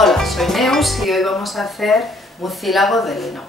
Hola, soy Neus y hoy vamos a hacer mucílago de lino.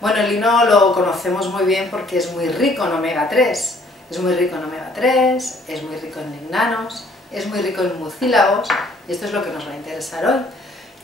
Bueno, el lino lo conocemos muy bien porque es muy rico en omega 3. Es muy rico en omega 3, es muy rico en lignanos, es muy rico en mucílagos y esto es lo que nos va a interesar hoy.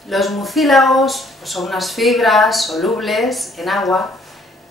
Los mucílagos son unas fibras solubles en agua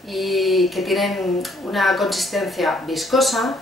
y que tienen una consistencia viscosa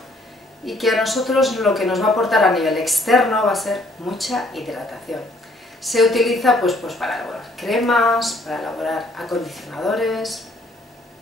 y que a nosotros lo que nos va a aportar a nivel externo va a ser mucha hidratación. Se utiliza pues, pues para elaborar cremas, para elaborar acondicionadores,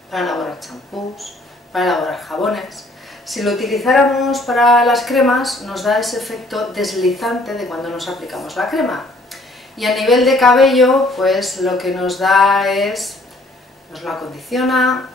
para elaborar champús, para elaborar jabones. Si lo utilizáramos para las cremas nos da ese efecto deslizante de cuando nos aplicamos la crema. Y a nivel de cabello, pues lo que nos da es, nos lo acondiciona,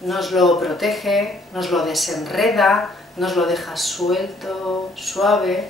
nos lo protege, nos lo desenreda, nos lo deja suelto, suave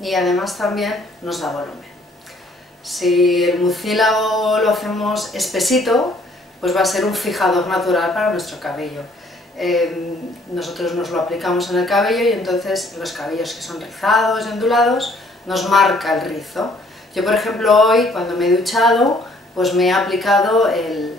y además también nos da volumen. Si el mucílago lo hacemos espesito, pues va a ser un fijador natural para nuestro cabello. Em, nosotros nos lo aplicamos en el cabello y entonces los cabellos que son rizados y ondulados nos marca el rizo. Yo por ejemplo hoy cuando me he duchado pues me he aplicado el,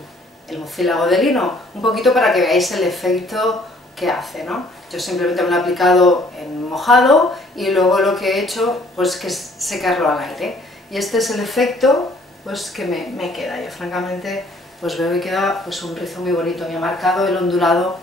mucílago de lino, un poquito para que veáis el efecto que hace, ¿no? Yo simplemente me lo he aplicado en mojado y luego lo que he hecho pues que secarlo al aire. Y este es el efecto pues que me, queda. Yo francamente pues veo que queda pues un rizo muy bonito, me ha marcado el ondulado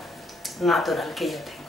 natural que yo tengo.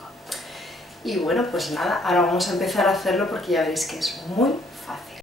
Y bueno, pues nada, ahora vamos a empezar a hacerlo porque ya veréis que es muy fácil.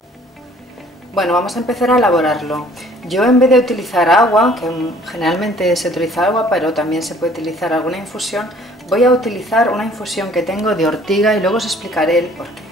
Bueno, vamos a empezar a elaborarlo. Yo en vez de utilizar agua, que generalmente se utiliza agua, pero también se puede utilizar alguna infusión, voy a utilizar una infusión que tengo de ortiga y luego os explicaré el por qué.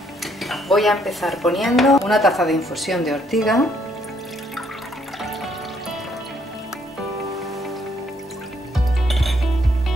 Voy a empezar poniendo una taza de infusión de ortiga.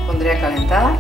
Pondré a calentar.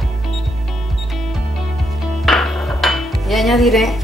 Y añadiré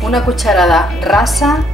una cucharada rasa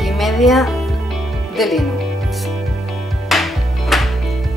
y media de lino.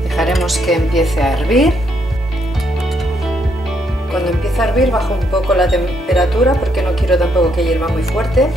Dejaremos que empiece a hervir. Cuando empiece a hervir bajo un poco la temperatura porque no quiero tampoco que hierva muy fuerte.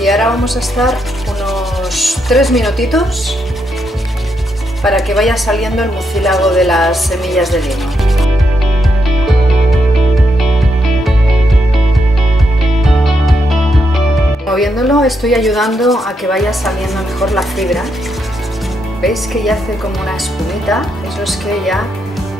Y ahora vamos a estar unos 3 minutitos para que vaya saliendo el mucílago de las semillas de lino. Moviéndolo estoy ayudando a que vaya saliendo mejor la fibra. ¿Veis que ya hace como una espumita? Eso es que ya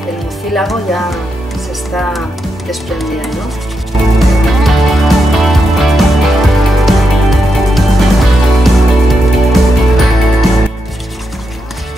el mucílago ya se está desprendiendo.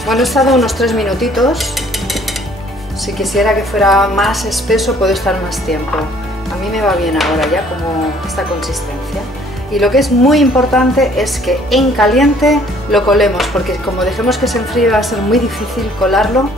Bueno, he estado unos tres minutitos. Si quisiera que fuera más espeso puedo estar más tiempo. A mí me va bien ahora ya como esta consistencia y lo que es muy importante es que en caliente lo colemos porque como dejemos que se enfríe va a ser muy difícil colarlo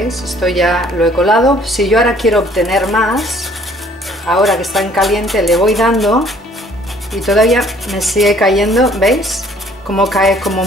Esto ya lo he colado. Si yo ahora quiero obtener más, ahora que está en caliente le voy dando y todavía me sigue cayendo, ¿veis? Como cae como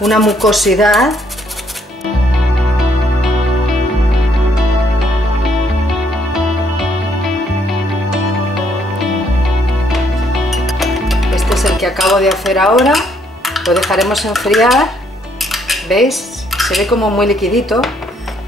una mucosidad que acabo de hacer ahora, lo dejaremos enfriar, ¿veis? Se ve como muy liquidito,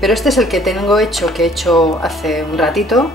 pero este es el que tengo hecho, que he hecho hace un ratito,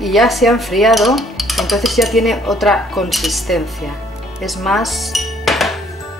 y ya se ha enfriado, entonces ya tiene otra consistencia, es más,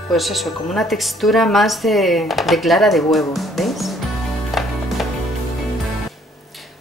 pues eso, como una textura más de, de clara de huevo, ¿veis?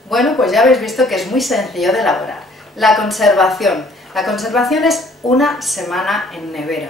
Bueno, pues ya habéis visto que es muy sencillo de elaborar. La conservación. La conservación es una semana en nevera.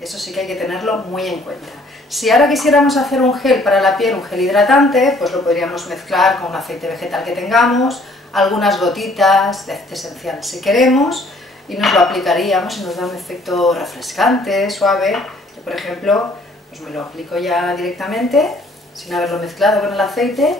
Eso sí que hay que tenerlo muy en cuenta. Si ahora quisiéramos hacer un gel para la piel, un gel hidratante, pues lo podríamos mezclar con un aceite vegetal que tengamos, algunas gotitas de aceite esencial si queremos, y nos lo aplicaríamos y nos da un efecto refrescante, suave. Yo, por ejemplo, pues me lo aplico ya directamente, sin haberlo mezclado con el aceite,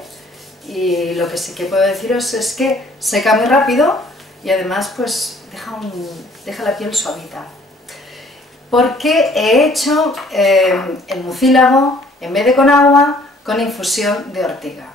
y lo que sí que puedo deciros es que seca muy rápido y además pues deja, la piel suavita. Porque he hecho eh, el mucílago, en vez de con agua, con infusión de ortiga.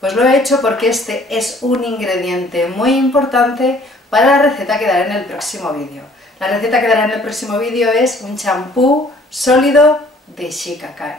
Pues lo he hecho porque este es un ingrediente muy importante para la receta que daré en el próximo vídeo. La receta que daré en el próximo vídeo es un champú sólido de shikakai.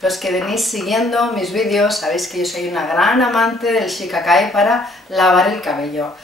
Los que venís siguiendo mis vídeos sabéis que yo soy una gran amante del shikakai para lavar el cabello.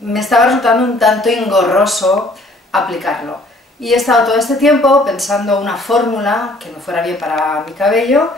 Me estaba resultando un tanto engorroso aplicarlo. Y he estado todo este tiempo pensando una fórmula que me fuera bien para mi cabello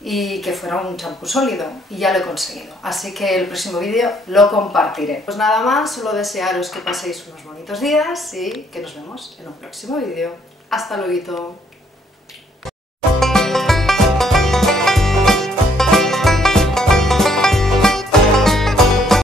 y que fuera un champú sólido y ya lo he conseguido. Así que el próximo vídeo lo compartiré. Pues nada más, solo desearos que paséis unos bonitos días y que nos vemos en un próximo vídeo. Hasta luego.